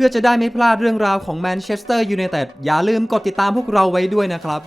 พื่อจะได้ไม่พลาดเรื่องราวของแมนเชสเตอร์ยูไนเต็ดอย่าลืมกดติดตามพวกเราไว้ด้วยนะครับ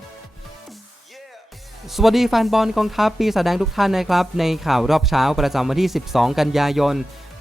สวัสดีแฟนบอลกองทัพปีศาจแดงทุกท่านนะครับ ในข่าวรอบเช้าประจำวันที่ 12 กันยายน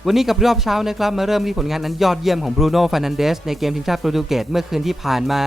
วันนี้กับรอบเช้านะครับมาเริ่มที่ผลงานอันยอดเยี่ยมของบรูโน่ฟ r นันเดสในเกมทีมชาติโปรตุเกสเมื่อคืนที่ผ่านมา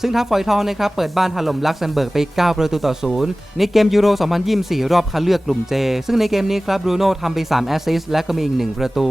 ซึ่งทัพฝอยทองนะครับเปิดบ้านถล่มลักเซมเบิร์กไป 9 ประตูต่อ0ในเกมยูโร 2024 รอบคัดเลือกกลุ่มเจซึ่งในเกมนี้ครับบรูโน่ทำไป 3 แอสซิสต์และก็มีอีก 1 ประตู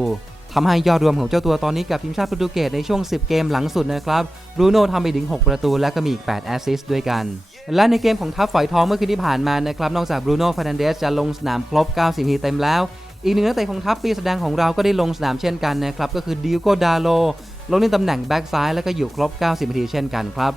ทำให้ยอดรวมของเจ้าตัวตอนนี้กับทีมชาติโปรตุเกสในช่วง 10 เกมหลังสุดนะครับบรูโน่ทำไปถึง 6 ประตูและก็มีอีก 8 แอสซิสต์ด้วยกัน และในเกมของทัพฝอยทองเมื่อคืนที่ผ่านมานะครับนอกจากบรูโน่ฟ r นันเดสจะลงสนามครบ 90นาทีเต็มแล้ว อีกหนึ่งนักเตะของทัพปีแสดงของเราก็ได้ลงสนามเช่นกันนะครับก็คือดิโกดาโลลงในตำแหน่งแบ็กซ้ายแล้วก็อยู่ครบ 90นาทีเช่นกันครับ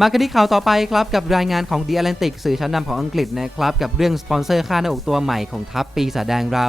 มากันที่ข่าวต่อไปครับกับรายงานของ The Atlantic สื่อชั้นนำของอังกฤษนะครับกับเรื่องสปอนเซอร์ค่าหน้าอกตัวใหม่ของทัพปีศาจแดงเรา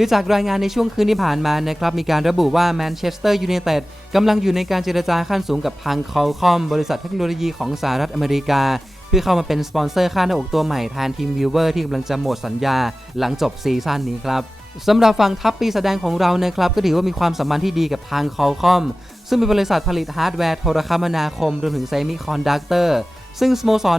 ดูจากรายงานในช่วงคืนที่ผ่านมานะครับมีการระบุว่าแมนเชสเตอร์ยูไนเต็ดกำลังอยู่ในการเจรจาขั้นสูงกับทางคอลคอม บริษัทเทคโนโลยีของสหรัฐอเมริกา เพื่อเข้ามาเป็นสปอนเซอร์ค่าหน้าอกตัวใหม่แทนทีมวิวเวอร์ที่กำลังจะหมดสัญญา หลังจบซีซั่นนี้ครับสำหรับฝั่งทัพปีแสดงของเรานะครับก็ถือว่ามีความสัมพันธ์ที่ดีกับทางคอลคอม ซึ่งเป็นบริษัทผลิตฮาร์ดแวร์โทรคมนาคมรวมถึงเซมิคอนดักเตอร์ซึ่งสโมสร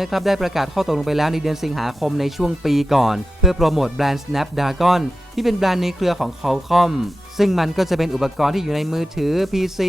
นะครับได้ประกาศข้อตกลงไปแล้วในเดือนสิงหาคมในช่วงปีก่อน เพื่อโปรโมทแบรนด์ Snapdragon ที่เป็นแบรนด์ในเครือของ Qualcomm ซึ่งมันก็จะเป็นอุปกรณ์ที่อยู่ในมือถือ PC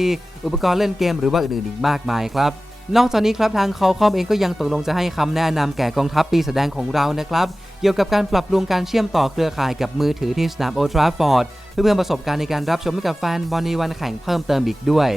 อุปกรณ์เล่นเกมหรือว่าอื่นๆอีกมากมายครับ นอกจากนี้ครับทาง Qualcomm เองก็ยังตกลงจะให้คำแนะนำแก่กองทัพปีแสดงของเรานะครับ เกี่ยวกับการปรับปรุงการเชื่อมต่อเครือข่ายกับมือถือที่สนามโอทราฟอร์ด เพื่อเพิ่มประสบการณ์ในการรับชมให้กับแฟนบอลในวันแข่งเพิ่มเติมอีกด้วย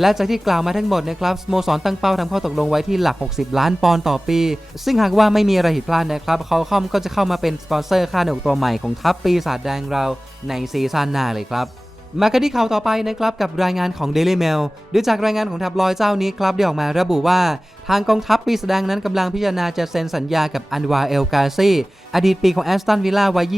และจากที่กล่าวมาทั้งหมดนะครับสโมสรตั้งเป้าทำข้อตกลงไว้ที่หลัก 60 ล้านปอนด์ต่อปี ซึ่งหากว่าไม่มีอะไรผิดพลาดนะครับคอลคอมก็จะเข้ามาเป็นสปอนเซอร์ค่าหนุกตัวใหม่ของทัพปีศาจแดงเราในซีซั่นหน้าเลยครับ มากันที่ข่าวต่อไปนะครับกับรายงานของ Daily Mail ดูจากรายงานของทับลอยเจ้านี้ครับได้ออกมาระบุว่า ทางกองทัพปีแสดงนั้นกำลังพิจารณาจะเซ็นสัญญากับอันวาเอลกาซีอดีตปีของแอสตันวิลล่าวัย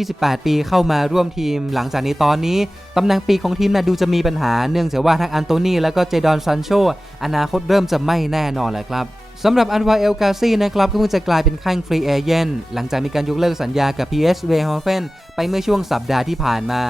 28 ปีเข้ามาร่วมทีม หลังจากนี้ตอนนี้ตำแหน่งปีของทีมนะดูจะมีปัญหาเนื่องจากว่าทั้งอันโตนีและก็เจดอนซันโชอนาคตเริ่มจะไม่แน่นอนเลยครับสำหรับอันวาเอลกาซีนะครับก็เพิ่งจะกลายเป็นแข้งฟรีเอเจนต์หลังจากมีการยกเลิกสัญญากับ PSV h o f e n ไปเมื่อช่วงสัปดาห์ที่ผ่านมา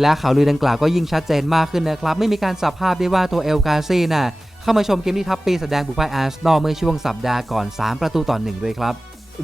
และข่าวลือดังกล่าวก็ยิ่งชัดเจนมากขึ้นนะครับ ไม่มีการสับภาพได้ว่าตัวเอลกาซีน่ะเข้ามาชมเกมที่ทัพปีแสดงบุกพ่ายอาร์เซนอลเมื่อช่วงสัปดาห์ก่อน 3 ประตูต่อ1ด้วยครับ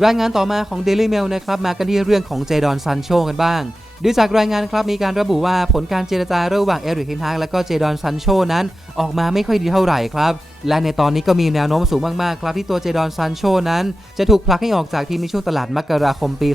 รายงานต่อมาของ Daily Mail นะครับมากันที่เรื่องของเจดอนซันโชกันบ้าง ดูจากรายงานครับมีการระบุว่าผลการเจรจาระหว่างเอริกเฮนฮากและก็เจดอนซันโชนั้น ออกมาไม่ค่อยดีเท่าไหร่ครับ และในตอนนี้ก็มีแนวโน้มสูงมากๆครับ ที่ตัวเจดอนซันโชนั้น จะถูกผลักให้ออกจากทีมในช่วงตลาดมกราคมปี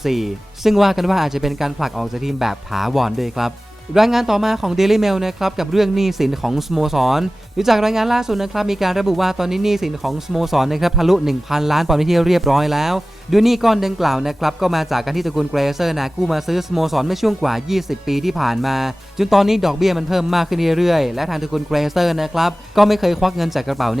2024 ซึ่งว่ากันว่าอาจจะเป็นการผลักออกจากทีมแบบถาวรด้วยครับรายงานต่อมาของ Daily Mail นะครับกับเรื่องหนี้สินของสโมสรดูจากรายงานล่าสุดนะครับมีการระบุว่าตอนนี้หนี้สินของสโมสรนะครับทะลุ 1,000 ล้านปอนด์ที่เรียบร้อยแล้ว ดยหนี้ก้อนดังกล่าวนะครับก็มาจากการที่ตระกูลเกรเซอร์นะกู้มาซื้อสโมสรเมื่อช่วงกว่า 20 ปีที่ผ่านมา จนตอนนี้ดอกเบี้ยมันเพิ่มมากขึ้นเรื่อยๆ และทางตระกูลเกรเซอร์นะครับก็ไม่เคยควักเงินจากกระเป๋าใ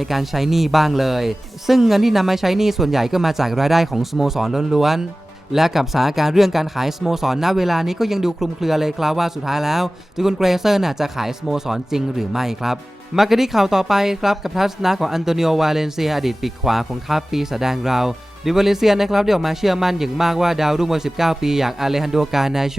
นการใช้หนี้บ้างเลย ซึ่งเงินที่นำมาใช้หนี้ส่วนใหญ่ก็มาจากรายได้ของสโมสรล้วนๆและกับสถานการณ์เรื่องการขายสโมสรณเวลานี้ก็ยังดูคลุมเครือเลยครับว่าสุดท้ายแล้วตระกูลเกรเซอร์น่ะจะขายสโมสรจริงหรือไม่ครับ มากันที่ข่าวต่อไปครับกับทัศนะของอันโตนิโอวาเลนเซียอดีตปีกขวาของทัพปีแสดงเรา ดิวาเลนเซียนะครับได้ออกมาเชื่อมั่นอย่างมากว่าดาวรุ่งวัย19 ปีอย่างอาเลฮันโดกานาโช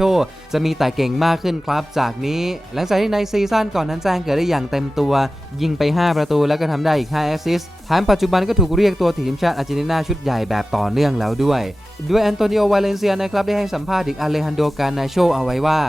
จะมีแต่เก่งมากขึ้นครับ จากนี้หลังจากที่ในซีซั่นก่อนนั้นแจ้งเกิดได้อย่างเต็มตัว ยิงไป 5 ประตูแล้วก็ทำได้อีก 5 แอสซิสต์แถมปัจจุบันก็ถูกเรียกตัวทีมชาติอาร์เจนตินาชุดใหญ่แบบต่อเนื่องแล้วด้วย ด้วยแอนโตนิโอวาเลนเซียนะครับได้ให้สัมภาษณ์ถึงอาเลฮันโดกานาโชเอาไว้ว่า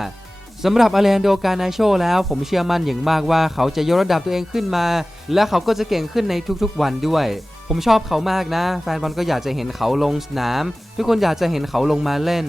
สำหรับอาเลนโดกานาโชแล้ว ผมเชื่อมั่นอย่างมากว่าเขาจะยกระดับตัวเองขึ้นมา และเขาก็จะเก่งขึ้นในทุกๆวันด้วย ผมชอบเขามากนะ แฟนบอลก็อยากจะเห็นเขาลงสนาม ทุกคนอยากจะเห็นเขาลงมาเล่น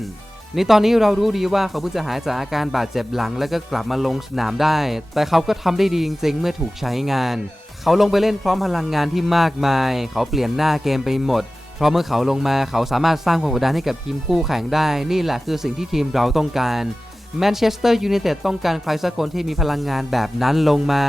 ในตอนนี้เรารู้ดีว่าเขาเพิ่งจะหายจากอาการบาดเจ็บหลัง แล้วก็กลับมาลงสนามได้ แต่เขาก็ทำได้ดีจริง ๆ เมื่อถูกใช้งาน เขาลงไปเล่นพร้อมพลังงานที่มากมาย เขาเปลี่ยนหน้าเกมไปหมด เพราะเมื่อเขาลงมาเขาสามารถสร้างความกดดันให้กับทีมคู่แข่งได้ นี่แหละคือสิ่งที่ทีมเราต้องการแมนเชสเตอร์ยูไนเต็ดต้องการใครสักคนที่มีพลังงานแบบนั้นลงมา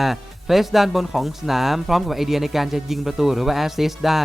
เพลสด้านบนของสนาม พร้อมกับไอเดียในการจะยิงประตูหรือว่าแอสซิสต์ได้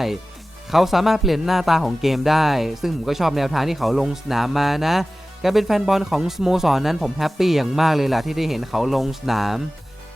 เขาสามารถเปลี่ยนหน้าตาของเกมได้ ซึ่งผมก็ชอบแนวทางที่เขาลงสนามมานะ การเป็นแฟนบอลของสโมสรนั้นผมแฮปปี้อย่างมากเลยล่ะที่ได้เห็นเขาลงสนาม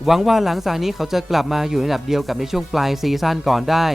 หวังว่าหลังจากนี้เขาจะกลับมาอยู่ในระดับเดียวกับในช่วงปลายซีซั่นก่อนได้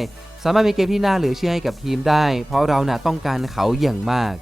สามารถมีเกมที่น่าเหลือเชื่อให้กับทีมได้ เพราะเราน่ะต้องการเขาอย่างมาก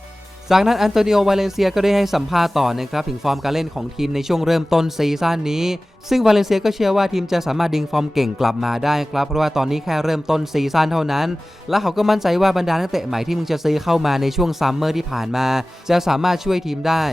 จากนั้นอันโตนิโอวาเลนเซียก็ได้ให้สัมภาษณ์ต่อนะครับถึงฟอร์มการเล่นของทีมในช่วงเริ่มต้นซีซั่นนี้ ซึ่งวาเลนเซียก็เชื่อว่าทีมจะสามารถดึงฟอร์มเก่งกลับมาได้ครับ เพราะว่าตอนนี้แค่เริ่มต้นซีซั่นเท่านั้น และเขาก็มั่นใจว่าบรรดานักเตะใหม่ที่มึงจะซื้อเข้ามาในช่วงซัมเมอร์ที่ผ่านมา จะสามารถช่วยทีมได้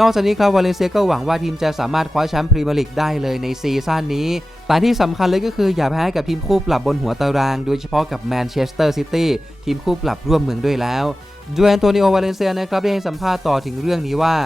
นอกจากนี้ครับวาเลนเซียก็หวังว่าทีมจะสามารถคว้าแชมป์พรีเมียร์ลีกได้เลยในซีซั่นนี้แต่ที่สำคัญเลยก็คืออย่าแพ้กับทีมคู่ปรับบนหัวตาราง โดยเฉพาะกับแมนเชสเตอร์ซิตี้ทีมคู่ปรับร่วมเมืองด้วยแล้วดูแอนโตนิโอวาเลนเซียนะครับได้ให้สัมภาษณ์ต่อถึงเรื่องนี้ว่า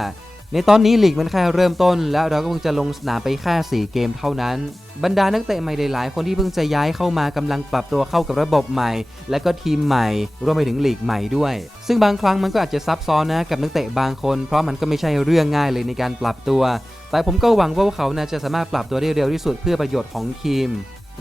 ในตอนนี้ลีกมันแค่เริ่มต้น แล้วเราก็เพิ่งจะลงสนามไปแค่ 4 เกมเท่านั้น บรรดานักเตะใหม่หลายคนที่เพิ่งจะย้ายเข้ามากำลังปรับตัวเข้ากับระบบใหม่ และก็ทีมใหม่รวมไปถึงลีกใหม่ด้วย ซึ่งบางครั้งมันก็อาจจะซับซ้อนนะกับนักเตะบางคน เพราะมันก็ไม่ใช่เรื่องง่ายเลยในการปรับตัว แต่ผมก็หวังว่าพวกเขานะจะสามารถปรับตัวได้เร็วที่สุดเพื่อประโยชน์ของทีม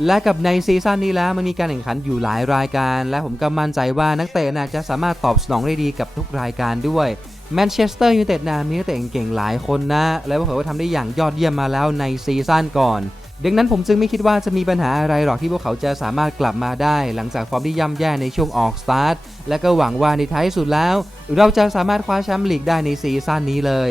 และกับในซีซั่นนี้แล้วมันมีการแข่งขันอยู่หลายรายการ และผมก็มั่นใจว่านักเตะน่าจะสามารถตอบสนองได้ดีกับทุกรายการด้วยแมนเชสเตอร์ยูไนเต็ดนะมีนักเตะเก่งๆหลายคนนะ และพวกเขาก็ทำได้อย่างยอดเยี่ยมมาแล้วในซีซั่นก่อน ดังนั้นผมจึงไม่คิดว่าจะมีปัญหาอะไรหรอกที่พวกเขาจะสามารถกลับมาได้ หลังจากฟอร์มที่ย่ำแย่ในช่วงออกสตาร์ทและก็หวังว่าในท้ายสุดแล้ว เราจะสามารถคว้าแชมป์ลีกได้ในซีซั่นนี้เลย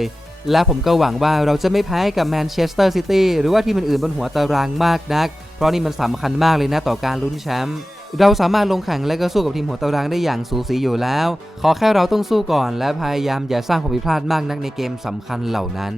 และผมก็หวังว่าเราจะไม่แพ้กับแมนเชสเตอร์ซิตี้หรือว่าทีมอื่นๆบนหัวตารางมากนัก เพราะนี่มันสำคัญมากเลยนะต่อการลุ้นแชมป์ เราสามารถลงแข่งและก็สู้กับทีมหัวตารางได้อย่างสูสีอยู่แล้ว ขอแค่เราต้องสู้ก่อน และพยายามอย่าสร้างความผิดพลาดมากนักในเกมสำคัญเหล่านั้น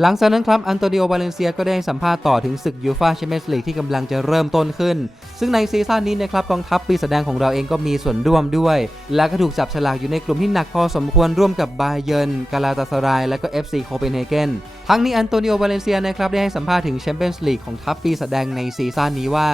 หลังจากนั้นครับ อันโตนิโอวาเลนเซียก็ได้ให้สัมภาษณ์ต่อถึงศึกยูฟาแชมเปี้ยนส์ลีกที่กำลังจะเริ่มต้นขึ้น ซึ่งในซีซั่นนี้นะครับกองทัพปีแสดงของเราเองก็มีส่วนร่วมด้วย และก็ถูกจับฉลากอยู่ในกลุ่มที่หนักพอสมควรร่วมกับบาเยิร์นกาลาตาสราย และก็ FC โคเปนเฮเกนทั้งนี้อันโตนิโอวาเลนเซียนะครับได้ให้สัมภาษณ์ถึงแชมเปี้ยนส์ลีกของทัพปีแสดงในซีซั่นนี้ว่า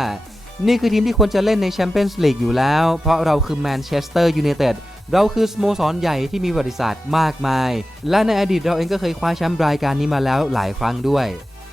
นี่คือทีมที่ควรจะเล่นในแชมเปี้ยนส์ลีกอยู่แล้ว เพราะเราคือแมนเชสเตอร์ยูไนเต็ดเราคือสโมสรใหญ่ที่มีบริษัทมากมาย และในอดีตเราเองก็เคยคว้าแชมป์รายการนี้มาแล้วหลายครั้งด้วย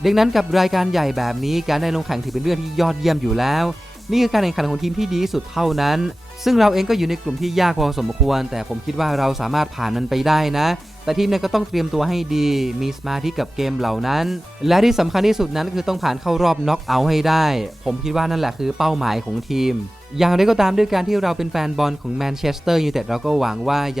ดังนั้นกับรายการใหญ่แบบนี้การได้ลงแข่งถือเป็นเรื่องที่ยอดเยี่ยมอยู่แล้ว นี่คือการแข่งขันของทีมที่ดีที่สุดเท่านั้น ซึ่งเราเองก็อยู่ในกลุ่มที่ยากพอสมควร แต่ผมคิดว่าเราสามารถผ่านมันไปได้นะ แต่ทีมเนี่ยก็ต้องเตรียมตัวให้ดี มีสมาธิกับเกมเหล่านั้น และที่สำคัญที่สุดนั้นคือต้องผ่านเข้ารอบน็อกเอาท์ให้ได้ ผมคิดว่านั่นแหละคือเป้าหมายของทีม อย่างไรก็ตามด้วยการที่เราเป็นแฟนบอลของแมนเชสเตอร์ยูไนเต็ดเราก็หวังว่าอย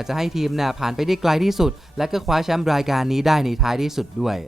ากจะให้ทีมน่ะผ่านไปได้ไกลที่สุด และก็คว้าแชมป์รายการนี้ได้ในท้ายที่สุดด้วย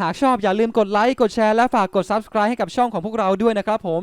หากชอบอย่าลืมกดไลค์ กดแชร์ และฝากกด Subscribe ให้กับช่องของพวกเราด้วยนะครับผม